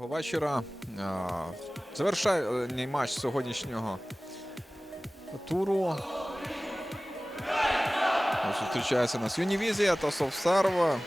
Доброго вечора. Завершальний матч сьогоднішнього туру. Зустрічається нас Юнівізія та Совсерва.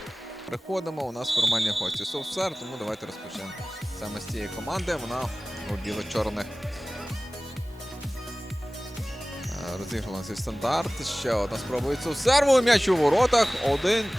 Приходимо, у нас формальні гості Совсер, тому давайте розпочнемо саме з цієї команди. Вона у біло-чорних розіграла зі стандарт. Ще одна спроба від Совсерву. М'яч у воротах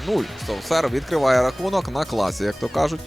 1-0. Совсер відкриває рахунок на класі, як то кажуть.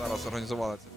Зараз організували це.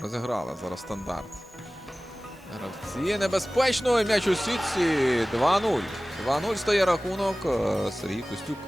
Розіграли зараз стандарт. Гравці небезпечно. і М'яч у сітці 2-0. 2-0 стає рахунок. Е, Сергій Костюк.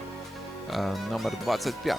е, Номер 25.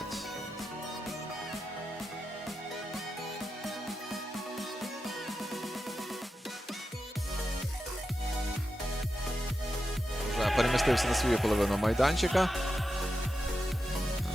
Перемістився на свою половину майданчика.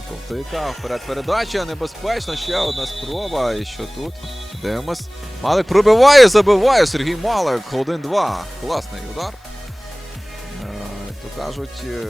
Ковтика, вперед передача, небезпечно, ще одна спроба. І що тут? Дивимось. Малик пробиває, забиває. Сергій Малик. 1-2. Класний удар. Е, То кажуть. е,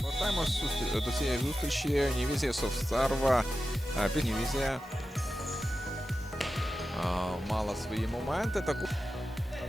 Повертаємось до цієї зустрічі. Нівізія Совсерва. Е, Під Нівізія е, мала свої моменти. Так...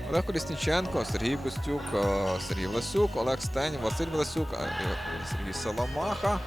Олег Колісніченко, Сергій Костюк, е, Сергій Власюк, Олег Стень, Василь Власюк, е, Сергій Соломаха.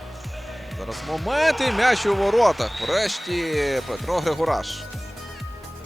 Зараз момент і м'яч у воротах. Врешті Петро Григораш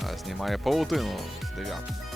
е, знімає паутину з дев'ятки.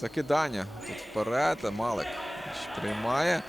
Закидання тут вперед. Малик приймає,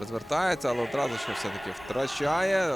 розвертається, але одразу що все-таки втрачає.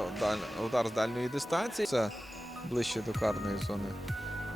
Удар з дальньої дистанції. Це ближче до карної зони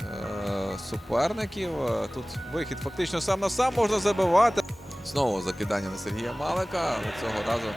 е, суперників. Е, Тут вихід фактично сам на сам можна забивати. Знову закидання на Сергія Малика, але цього разу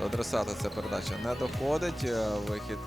до адресата ця передача не доходить. Е, Вихід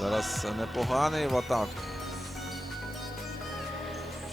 зараз непоганий в атаку.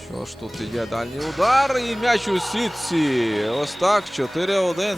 Що ж тут є дальній удар і м'яч у сітці. Ось так, 4-1.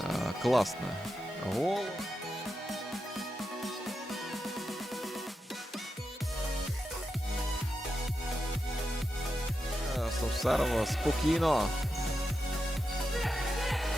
А, класно. Гол. Е, Совсерво спокійно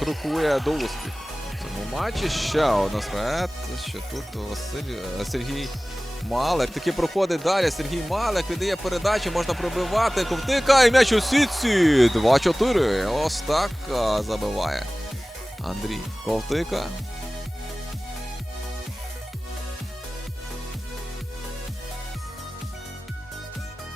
крокує до успіху. В цьому матчі ще одна сфет, що тут Василь, е, Сергій Малик таки проходить далі. Сергій Малик віддає передачу, можна пробивати. Ковтика і м'яч у сітці. 2-4. Ось так забиває Андрій Ковтика.